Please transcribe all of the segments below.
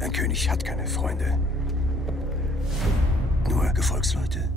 Ein König hat keine Freunde. Nur Gefolgsleute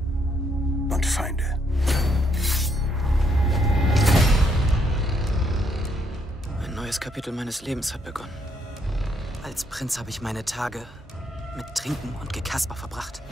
und Feinde. Ein neues Kapitel meines Lebens hat begonnen. Als Prinz habe ich meine Tage mit Trinken und Gekasper verbracht.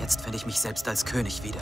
Jetzt finde ich mich selbst als König wieder.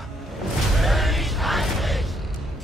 König!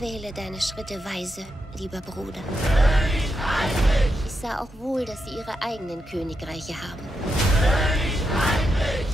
Wähle deine Schritte weise, lieber Bruder. König Heinrich! Ich sah auch wohl, dass sie ihre eigenen Königreiche haben. König Heinrich!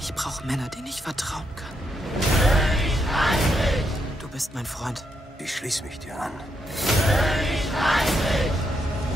Ich brauche Männer, denen ich vertrauen kann. König Heinrich! Du bist mein Freund. Ich schließe mich dir an. König Heinrich!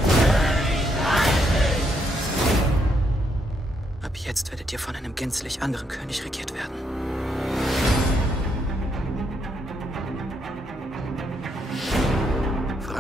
König Heinrich! Ab jetzt werdet ihr von einem gänzlich anderen König regiert werden.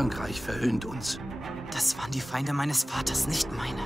Frankreich verhöhnt uns. Das waren die Feinde meines Vaters, nicht meine.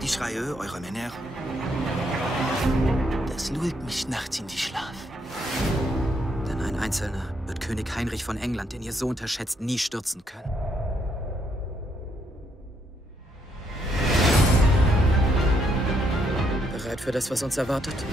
Die Schreie eurer Männer. Das lullt mich nachts in die Schlaf. Denn ein Einzelner wird König Heinrich von England, den ihr so unterschätzt, nie stürzen können. Bereit für das, was uns erwartet?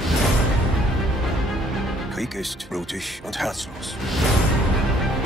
Krieg ist blutig und herzlos.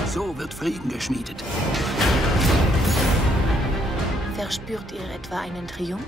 So wird Frieden geschmiedet. Verspürt ihr etwa einen Triumph?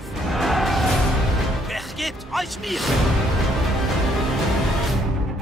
Wer gibt euch mir?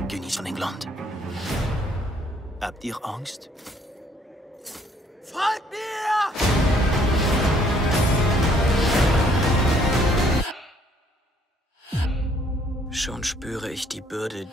König von England. Habt ihr Angst? Folgt mir! Schon spüre ich die Bürde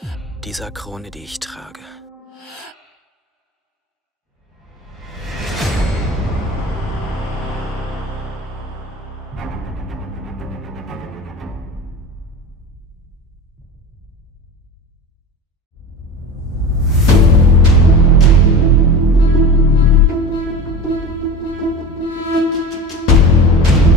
dieser Krone, die ich trage.